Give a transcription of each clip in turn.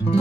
Hola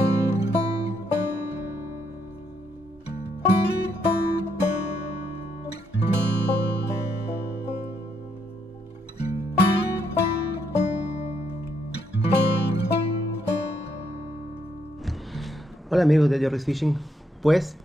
amigos de Joris Fishing, pues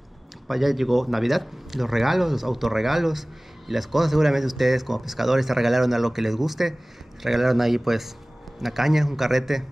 para allá llegó Navidad, los regalos, los autorregalos y las cosas. Seguramente ustedes como pescadores se regalaron algo que les guste, regalaron ahí pues una caña, un carrete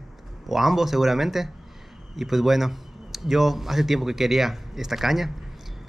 o ambos seguramente. Y pues bueno, yo hace tiempo que quería esta caña.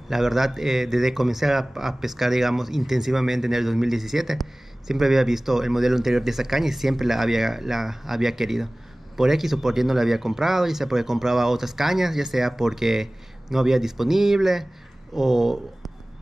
La verdad, eh, desde que comencé a, a, pescar, digamos, intensivamente en el 2017, siempre había visto el modelo anterior de esa caña y siempre la había, la había querido. Por X o por Y no la había comprado, ya sea porque compraba otras cañas, ya sea porque no había disponible o,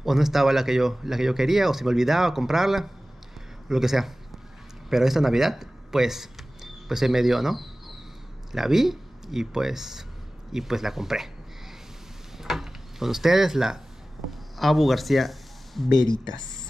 o no estaba la que, yo, la que yo quería o se me olvidaba comprarla, lo que sea. Pero esta Navidad, pues, pues se me dio, ¿no? La vi y pues, y pues la compré. Con ustedes la Abu García Veritas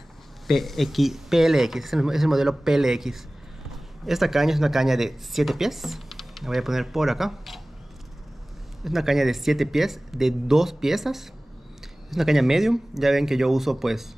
PX, PLX, es el, modelo PLX. Esta caña es una caña de 7 pies. La voy a poner por acá. Es una caña de 7 pies, de 2 piezas. Es una caña medium. Ya ven que yo uso pues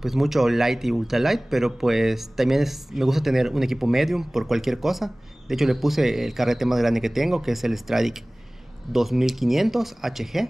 pues mucho light y ultra light, pero pues también es, me gusta tener un equipo medium por cualquier cosa. De hecho le puse el carrete más grande que tengo, que es el Stradic 2500 HG.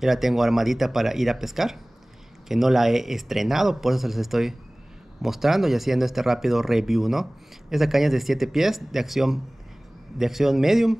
Ya la tengo armadita para ir a pescar, que no la he estrenado, por eso se les estoy mostrando y haciendo este rápido review, ¿no? Esta caña es de 7 pies, de acción, de acción medium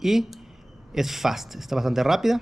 y es fast, está bastante rápida.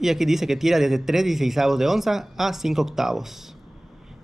Y aquí dice que tira desde 3 16 de onza a 5 octavos.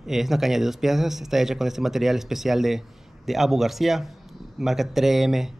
Es una caña de dos piezas, está hecha con este material especial de, de Abu García, marca 3M,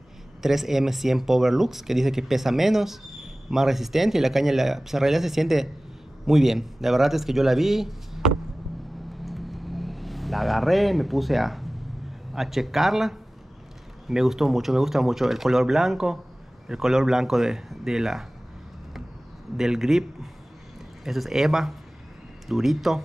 3M100 Power Lux, que dice que pesa menos, más resistente y la caña la, pues en realidad se siente muy bien. La verdad es que yo la vi, la agarré, me puse a, a checarla. Me gustó mucho, me gusta mucho el color blanco, el color blanco de, de la del grip. Eso es Eva, durito,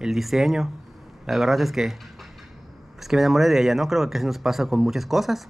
el diseño. La verdad es que pues que me enamoré de ella, ¿no? Creo que así nos pasa con muchas cosas.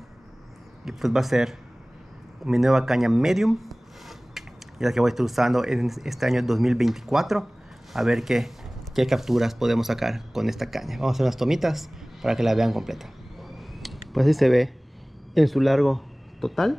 Y pues va a ser mi nueva caña medium. Y la que voy a estar usando en este año 2024. A ver qué, qué capturas podemos sacar con esta caña. Vamos a hacer unas tomitas para que la vean completa. Pues así se ve en su largo total.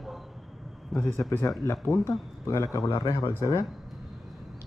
No sé si se aprecia la punta. Ponerle acá por la reja para que se vea.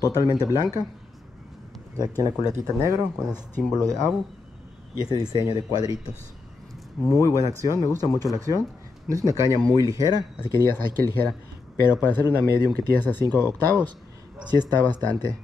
Totalmente blanca. Y aquí en la culetita negro con el símbolo de Abu. Y este diseño de cuadritos. Muy buena acción. Me gusta mucho la acción. No es una caña muy ligera. Así que digas, ay, qué ligera. Pero para hacer una medium que tiene hasta 5 octavos. Sí está bastante,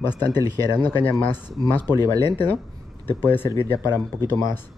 bastante ligera. Una caña más, más polivalente, ¿no? Te puede servir ya para un poquito más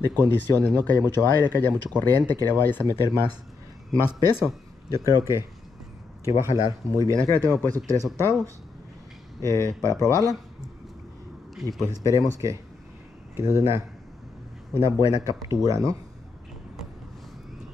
de condiciones, ¿no? Que haya mucho aire, que haya mucho corriente, que le vayas a meter más, más peso. Yo creo que, que va a jalar muy bien. Acá le tengo puesto 3 octavos eh, para probarla. Y pues esperemos que, que una, una buena captura, ¿no?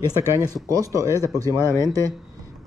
Esta caña, su costo es de aproximadamente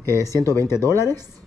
eh, 120 dólares.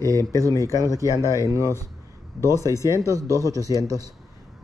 En pesos mexicanos aquí anda en unos 2.600, 2.800.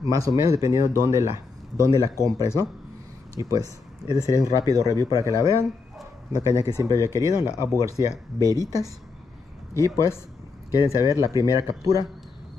Más o menos dependiendo dónde la, dónde la compres, ¿no? Y pues, este sería un rápido review para que la vean. Una caña que siempre había querido, la Abu García Veritas. Y pues, quédense a ver la primera captura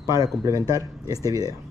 para complementar este video.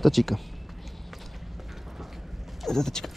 Esta chica. Esta chica.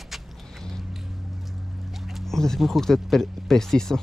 Vamos a hacer un hook pre preciso.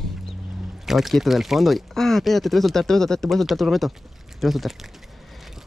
Estaba quieta en el fondo. Ah, espérate, te voy a soltar, te voy a soltar, te voy a te prometo. Te voy a soltar.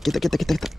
Quieta, quieta, quieta, quieta.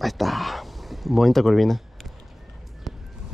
Ahí está. Bonita corvina.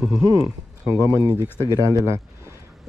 Uh -huh. Con ni está grande la,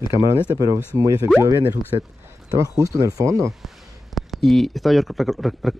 el camarón este, pero es muy efectivo. Bien el hookset. Estaba justo en el fondo. Y estaba yo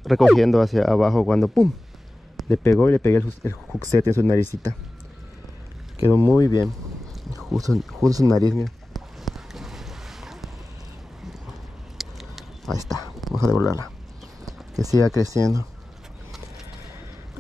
recogiendo hacia abajo cuando ¡pum! Le pegó y le pegué el, el juxete en su naricita. Quedó muy bien. Justo, justo en su nariz, mira. Ahí está. Vamos a devolverla. Que siga creciendo.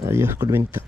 Adiós, curvita.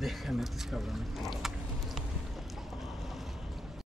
Déjame estos cabrones.